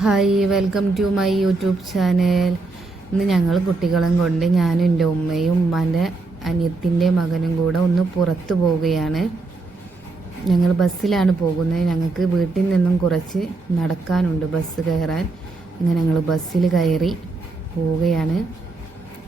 Hi welcome to my YouTube channel ഇന്ന് ഞങ്ങൾ കുട്ടികളും കൊണ്ട് ഞാനും എന്റെ ഉമ്മയും ഉമ്മാന്റെ അനിയത്തിന്റെ മകനും കൂടെ ഒന്ന് പുറത്തു പോവുകയാണ്. ഞങ്ങൾ ബസ്സിലാണ് പോകുന്നത്. ഞങ്ങൾക്ക് വീട്ടിൽ നിന്നും കുറച്ച് നടക്കാനുണ്ട്. ബസ് കയറാൻ. അങ്ങനെ ഞങ്ങൾ ബസ്സിൽ കയറി പോവുകയാണ്.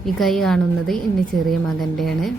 ഈ കൈ കാണുന്നത് എന്റെ ചെറിയ മകന്റെയാണ്.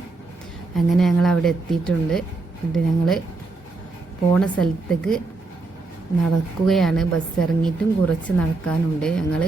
അങ്ങനെ ഞങ്ങൾ അവിടെ എത്തിയിട്ടുണ്ട്. എന്നിട്ട് ഞങ്ങൾ പോണ സ്ഥലത്തേക്ക് നടക്കുകയാണ്. ബസ് ഇറങ്ങിയിട്ടും കുറച്ച് നടക്കാനുണ്ട്. ഞങ്ങൾ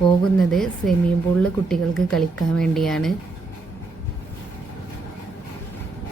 പോകുന്നത് സ്വിമ്മിംഗ് പൂളിൽ കുട്ടികൾക്ക് കളിക്കാൻ വേണ്ടിയാണ്.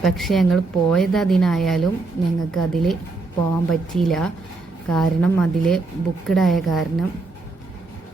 പക്ഷെ ഞങ്ങൾ പോയത് അതിനായാലും ഞങ്ങൾക്ക് അതിൽ പോകാൻ പറ്റിയില്ല. കാരണം അതിൽ ബുക്കഡായ കാരണം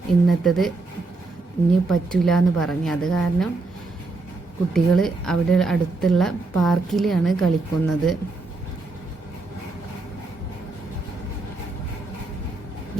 ഇന്നത്തത് ഇനി പറ്റില്ല എന്ന് പറഞ്ഞു. അത് കാരണം കുട്ടികൾ അവിടെ അടുത്തുള്ള പാർക്കിലാണ് കളിക്കുന്നത്.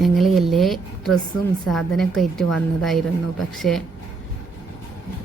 ഞങ്ങൾ എല്ലാ ഡ്രസ്സും സാധനമൊക്കെ ആയിട്ട് വന്നതായിരുന്നു. പക്ഷേ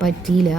പറ്റിയില്ല.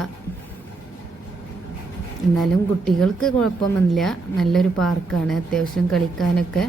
എന്നാലും കുട്ടികൾക്ക് കുഴപ്പമൊന്നുമില്ല. നല്ലൊരു പാർക്കാണ്. അത്യാവശ്യം കളിക്കാനൊക്കെ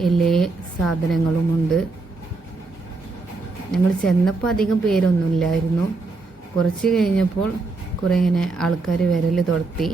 എല്ലാ സാധനങ്ങളുമുണ്ട് ഞങ്ങൾ ചെന്നപ്പോൾ അധികം പേരൊന്നുമില്ലായിരുന്നു കുറച്ച് കഴിഞ്ഞപ്പോൾ കുറേ ഇങ്ങനെ ആൾക്കാർ വിരൽ തുടത്തി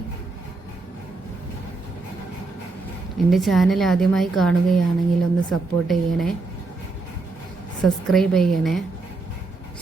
എന്റെ ചാനൽ ആദ്യമായി കാണുകയാണെങ്കിൽ ഒന്ന് സപ്പോർട്ട് ചെയ്യണേ. സബ്സ്ക്രൈബ് ചെയ്യണേ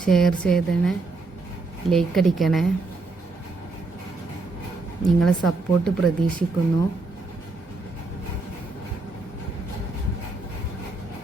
ഷെയർ ചെയ്തണേ ലൈക്ക് അടിക്കണേ. നിങ്ങളെ സപ്പോർട്ട് പ്രതീക്ഷിക്കുന്നു.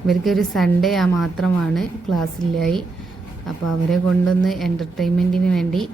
ഇവർക്കൊരു സൺഡേ ആ മാത്രമാണ് ക്ലാസ്സിലായി. അപ്പോൾ അവരെ കൊണ്ടൊന്ന് എന്റർടൈൻമെന്റിന് വേണ്ടി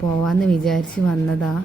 പോവാന്ന് വിചാരിച്ച് വന്നതാ.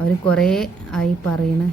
അവർ കുറേ ആയി പറയണ്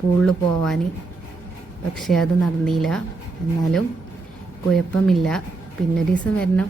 പൂളിൽ പോവാൻ പക്ഷേ അത് നടന്നില്ല. എന്നാലും കുഴപ്പമില്ല. പിന്നെ ഒരു ദിവസം വരണം.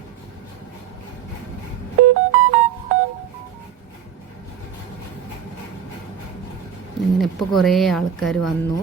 അങ്ങനെ ഇപ്പോൾ കുറേ ആൾക്കാർ വന്നു.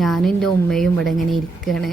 ഞാനും എന്റെ ഉമ്മയും ഇവിടെ ഇങ്ങനെ ഇരിക്കുകയാണ്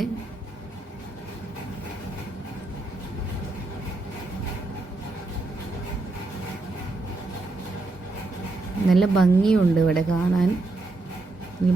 നല്ല ഭംഗിയുണ്ട് ഇവിടെ കാണാൻ.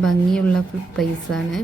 ഭംഗിയുള്ള പ്ലേസാണ്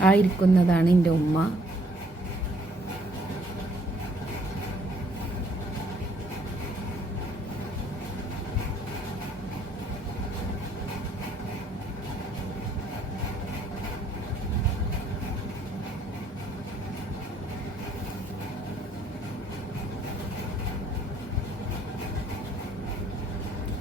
ആയിരിക്കുന്നതാണ് എന്റെ ഉമ്മ.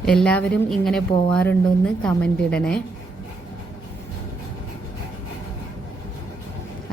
എല്ലാവരും ഇങ്ങനെ പോവാറുണ്ടോ എന്ന് കമന്റ് ഇടണേ.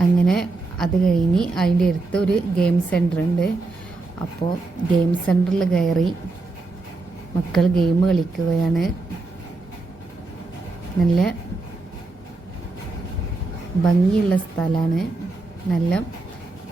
അങ്ങനെ അത് കഴിഞ്ഞ് അതിന്റെ അടുത്ത് ഒരു ഗെയിം സെന്റർ ഉണ്ട്. അപ്പോൾ ഗെയിം സെന്ററിൽ കയറി മക്കൾ ഗെയിം കളിക്കുകയാണ്. നല്ല ഭംഗിയുള്ള സ്ഥലമാണ്. നല്ല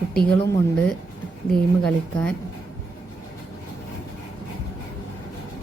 കുട്ടികളുമുണ്ട് ഗെയിം കളിക്കാൻ.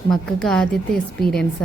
മക്കൾക്ക് ആദ്യത്തെ എക്സ്പീരിയൻസ്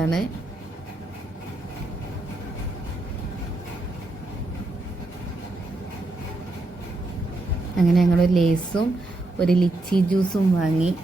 അങ്ങനെ ഞങ്ങൾ ലേസും ഒരു ലിച്ചി ജ്യൂസും വാങ്ങി.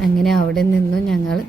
അങ്ങനെ അവിടെ നിന്നും ഞങ്ങൾ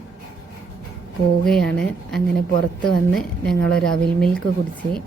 പോവുകയാണ്. അങ്ങനെ പുറത്ത് വന്ന് ഞങ്ങളൊരു അവിൽ മിൽക്ക് കുടിച്ച്.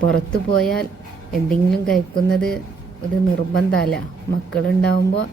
പുറത്ത് പോയാൽ എന്തെങ്കിലും കഴിക്കുന്നത് ഒരു നിർബന്ധമല്ല. മക്കളുണ്ടാവുമ്പോൾ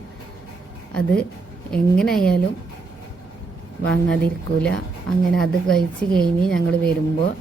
അത് എങ്ങനെയായാലും വാങ്ങാതിരിക്കൂല. അങ്ങനെ അത് കഴിച്ച് കഴിഞ്ഞ് ഞങ്ങൾ വരുമ്പോൾ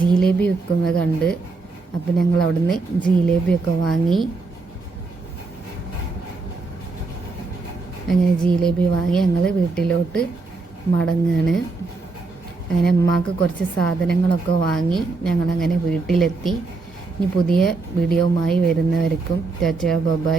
ജിലേബി വിൽക്കുന്നത് കണ്ട് അപ്പം ഞങ്ങൾ അവിടുന്ന് ജിലേബിയൊക്കെ വാങ്ങി. അങ്ങനെ ജിലേബി വാങ്ങി ഞങ്ങൾ വീട്ടിലോട്ട് മടങ്ങുകയാണ് അങ്ങനെ അമ്മയ്ക്ക് കുറച്ച് സാധനങ്ങളൊക്കെ വാങ്ങി ഞങ്ങളങ്ങനെ വീട്ടിലെത്തി. ഇനി പുതിയ വീഡിയോവുമായി വരുന്നവർക്കും ടാറ്റ ബൊബായ്.